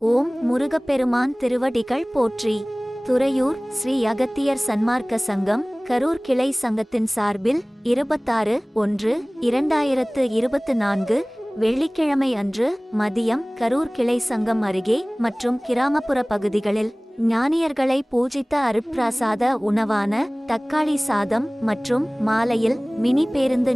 ஓம் முருகப்பெருமான் திருவடிகள் போற்றி. துறையூர் ஸ்ரீ அகத்தியர் சன்மார்க்க சங்கம் கரூர் கிளை சங்கத்தின் சார்பில் இருபத்தாறு ஒன்று இரண்டாயிரத்து இருபத்து நான்கு வெள்ளிக்கிழமை அன்று மதியம் கரூர் கிளை சங்கம் அருகே மற்றும் கிராமப்புற பகுதிகளில் ஞானியர்களை பூஜித்த அருட்பிரசாத உணவான தக்காளி சாதம் மற்றும் மாலையில் மினி பேருந்து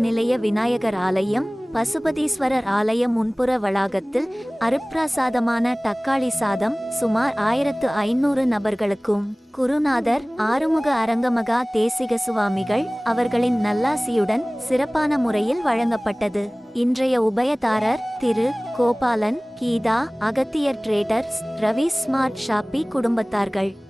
நிலைய விநாயகர் ஆலயம் பசுபதீஸ்வரர் ஆலய முன்புற வளாகத்தில் அருப்பிரசாதமான தக்காளி சாதம் சுமார் ஆயிரத்து ஐநூறு நபர்களுக்கும் குருநாதர் ஆறுமுக அரங்கமகா தேசிக சுவாமிகள் அவர்களின் நல்லாசியுடன் சிறப்பான முறையில் வழங்கப்பட்டது. இன்றைய உபயதாரர் Thiru Gopalan Geetha Agathiyar traders Ravi smart shoppy குடும்பத்தார்கள்.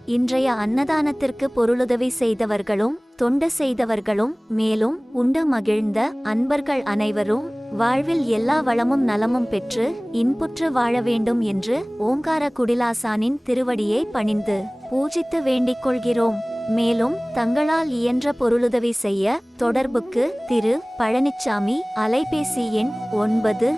இன்றைய அன்னதானத்திற்கு பொருளுதவி செய்தவர்களும் தொண்டு செய்தவர்களும் மேலும் உண்டு மகிழ்ந்த அன்பர்கள் அனைவரும் வாழ்வில் எல்லா வளமும் நலமும் பெற்று இன்புற்று வாழ வேண்டும் என்று ஓங்கார குடிலாசானின் திருவடியை பணிந்து பூஜித்து வேண்டிக் கொள்கிறோம். மேலும் தங்களால் இயன்ற பொருளுதவி செய்ய தொடர்புக்கு திரு பழனிச்சாமி அலைபேசி எண் ஒன்பது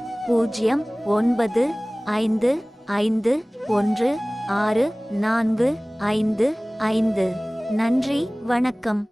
பூஜ்ஜியம் ஒன்பது ஐந்து ஐந்து ஒன்று ஆறு நான்கு ஐந்து ஐந்து. நன்றி வணக்கம்.